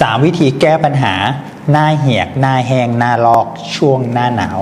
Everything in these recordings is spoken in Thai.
3 วิธีแก้ปัญหา หน้าเหียก หน้าแห้ง หน้าลอก ช่วงหน้าหนาว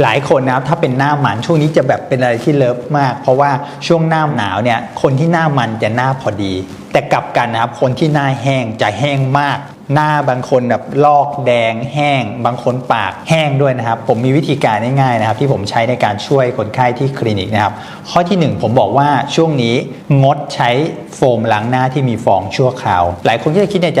หลายคนนะครับถ้าเป็นหน้ามันช่วงนี้จะแบบเป็นอะไรที่เลิฟมาก เพราะว่าช่วงหน้าหนาวเนี่ยคนที่หน้ามันจะหน้าพอดี แต่กลับกันนะครับคนที่หน้าแห้งจะแห้งมาก หน้าบางคนแบบลอกแดงแห้ง บางคนปากแห้งด้วยนะครับ ผมมีวิธีการง่ายๆนะครับ ที่ผมใช้ในการช่วยคนไข้ที่คลินิกนะครับ ข้อที่หนึ่งผมบอกว่าช่วงนี้งดใช้โฟมล้างหน้าที่มีฟองชั่วคราว หลายคนก็จะคิดในใจ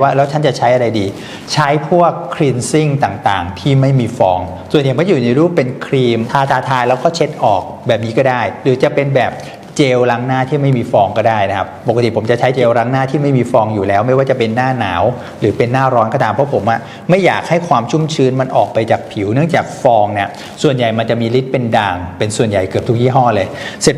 ว่าแล้วฉันจะใช้อะไรดี ใช้พวกคลีนซิ่งต่างๆ ที่ไม่มีฟอง ส่วนใหญ่ก็อยู่ในรูปเป็นครีมทาทาทาแล้วก็เช็ดออกแบบนี้ก็ได้ หรือจะเป็นแบบ เจลล้างหน้าที่ไม่มีฟองก็ได้นะครับ ปกติผมจะใช้เจลล้างหน้าที่ไม่มีฟองอยู่แล้ว ไม่ว่าจะเป็นหน้าหนาว หรือเป็นหน้าร้อนก็ตามเพราะผมอะไม่อยากให้ความชุ่มชื้นมันออกไปจากผิว เนื่องจากฟองเนี่ยส่วนใหญ่มันจะมีฤทธิ์เป็นด่าง เป็นส่วนใหญ่เกือบทุกยี่ห้อเลย เสร็จ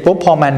ปุ๊บพอมัน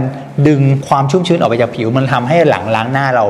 ดึงความชุ่มชื้นออกไปจากผิว มันทำให้หลังล้างหน้าเรา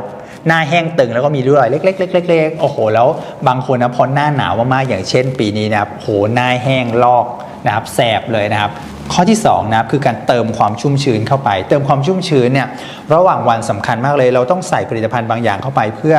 หน้าแห้งตึงแล้วก็มีริ้วรอยเล็กๆๆๆๆโอ้โห แล้วบางคนนะพอหน้าหนาวมากๆอย่างเช่น ปีนี้นะครับโหหน้าแห้งลอกนะครับแสบเลยนะครับ ข้อที่2นะคือการเติมความชุ่มชื้นเข้าไป เติมความชุ่มชื้นเนี่ยระหว่างวันสำคัญมากเลย เราต้องใส่ผลิตภัณฑ์บางอย่างเข้าไป เพื่อ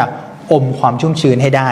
อมความชุ่มชื้นให้ได้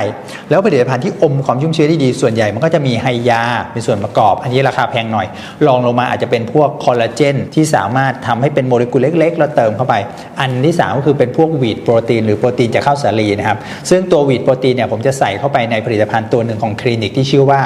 แล้วผลิตภัณฑ์ที่อมความชุ่มชื้นได้ดีส่วนใหญ่มันก็จะมีไฮยาเป็นส่วนประกอบ อันนี้ราคาแพงหน่อยรองลงมาอาจจะเป็นพวกคอลลาเจนที่สามารถทำให้เป็นโมเลกุลเล็ก ๆ แล้วเติมเข้าไป อันที่สามก็คือเป็นพวกวีดโปรตีนหรือโปรตีนจากข้าวสาลีนะครับซึ่งตัววีดโปรตีนเนี่ยผมจะใส่เข้าไปในผลิตภัณฑ์ตัวหนึ่งของคลินิกที่ชื่อว่า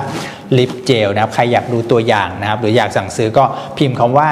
ลิปเจลนะครับใครอยากดูตัวอย่างนะครับหรืออยากสั่งซื้อก็พิมพ์คำว่า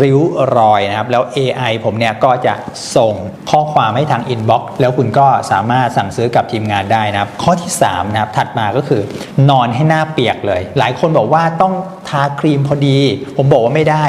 ริ้วรอยนะครับ แล้ว AI ผมเนี่ยก็จะส่งข้อความให้ทาง Inbox แล้วคุณก็สามารถสั่งซื้อกับทีมงานได้นะครับ ข้อที่3นะครับถัดมาก็คือนอนให้หน้าเปียกเลย หลายคนบอกว่าต้องทาครีมพอดี ผมบอกว่าไม่ได้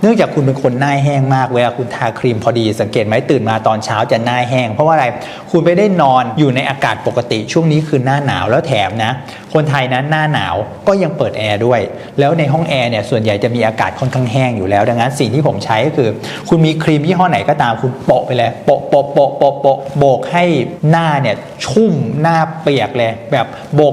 เนื่องจากคุณเป็นคนหน้าแห้งมากเวลาคุณทาครีมพอดี สังเกตไหมตื่นมาตอนเช้าจะหน้าแห้งเพราะว่าอะไรคุณไม่ได้นอนอยู่ในอากาศปกติช่วงนี้คือหน้าหนาวแล้วแถมนะ คนไทยนั้นหน้าหนาวก็ยังเปิดแอร์ด้วย แล้วในห้องแอร์เนี่ยส่วนใหญ่จะมีอากาศค่อนข้างแห้งอยู่แล้ว ดังนั้นสิ่งที่ผมใช้ก็คือ คุณมีครีมยี่ห้อไหนก็ตามคุณโปะไปเลยโปะโปะโปะโปะโปะโบกให้หน้าเนี่ยชุ่มหน้าเปียกเลย แบบโบก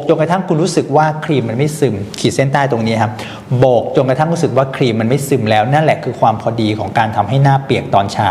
จนกระทั่งคุณรู้สึกว่าครีมมันไม่ซึม ขีดเส้นใต้ตรงนี้ครับโบกจนกระทั่งรู้สึกว่าครีมมันไม่ซึมแล้วนั่นแหละคือความพอดีของการทำให้หน้าเปียกตอนเช้า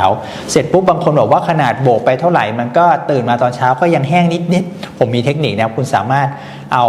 เสร็จปุ๊บบางคนบอกว่าขนาดโบกไปเท่าไหร่มันก็ตื่นมาตอนเช้าก็ยังแห้งนิดๆ ผมมีเทคนิคนะคุณสามารถเอา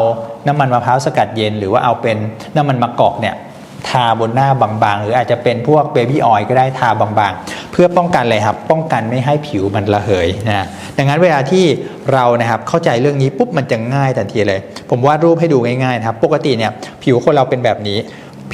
น้ำมันมะพร้าวสกัดเย็น หรือว่าเอาเป็นน้ำมันมะกอกเนี่ยทาบนหน้าบางๆ หรืออาจจะเป็นพวกเบบี้ออยล์ก็ได้ทาบางๆ เพื่อป้องกันอะไรครับ ป้องกันไม่ให้ผิวมันระเหยนะดังนั้นเวลาที่เรานะครับเข้าใจเรื่องนี้ปุ๊บมันจะง่ายทันทีเลย ผมวาดรูปให้ดูง่ายๆนะครับ ปกติเนี่ยผิวคนเราเป็นแบบนี้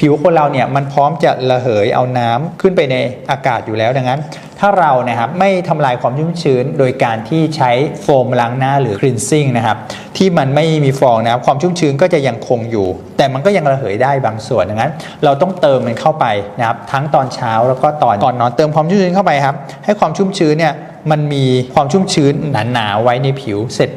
ผิวคนเราเนี่ยมันพร้อมจะระเหยเอาน้ำขึ้นไปในอากาศอยู่แล้วดังนั้น ถ้าเรานะครับไม่ทำลายความชุ่มชื้น โดยการที่ใช้โฟมล้างหน้าหรือครีนซิ่งนะครับที่มันไม่มีฟองนะครับความชุ่มชื้นก็จะยังคงอยู่ แต่มันก็ยังระเหยได้บางส่วนดังนั้น เราต้องเติมมันเข้าไปนะครับทั้งตอนเช้าแล้วก็ตอนก่อนนอนเติมความชุ่มชื้นเข้าไปครับให้ความชุ่มชื้นเนี่ย มันมีความชุ่มชื้นหนาๆไว้ในผิว เสร็จ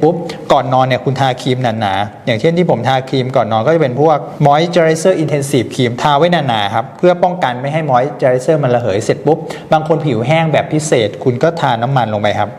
ปุ๊บ ก่อนนอนเนี่ยคุณทาครีมหนาๆอย่างเช่นที่ผมทาครีมก่อนนอนก็จะเป็นพวก moisturizer intensive ครีมทาไว้หนาๆครับ เพื่อป้องกันไม่ให้ moisturizer มันระเหยเสร็จปุ๊บ บางคนผิวแห้งแบบพิเศษ คุณก็ทาน้ำมันลงไปครับ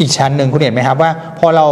อีกชั้นหนึ่งคุณเห็นไหมครับว่า พอเรา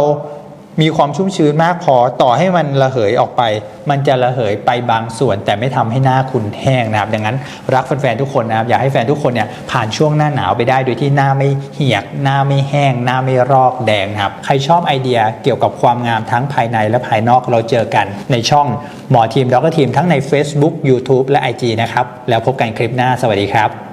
มีความชุ่มชื้นมากพอต่อให้มันระเหยออกไป มันจะระเหยไปบางส่วน แต่ไม่ทำให้หน้าคุณแห้งนะครับ ดังนั้นรักแฟนๆทุกคนนะครับอยากให้แฟนทุกคนเนี่ยผ่านช่วงหน้าหนาวไปได้โดยที่หน้าไม่เหี่ยกหน้าไม่แห้ง หน้าไม่รอกแดงนะครับ ใครชอบไอเดียเกี่ยวกับความงามทั้งภายในและภายนอกเราเจอกัน ในช่องหมอทีมด็อกทีมทั้งใน Facebook YouTube และ IG นะครับแล้วพบกันคลิปหน้าสวัสดีครับ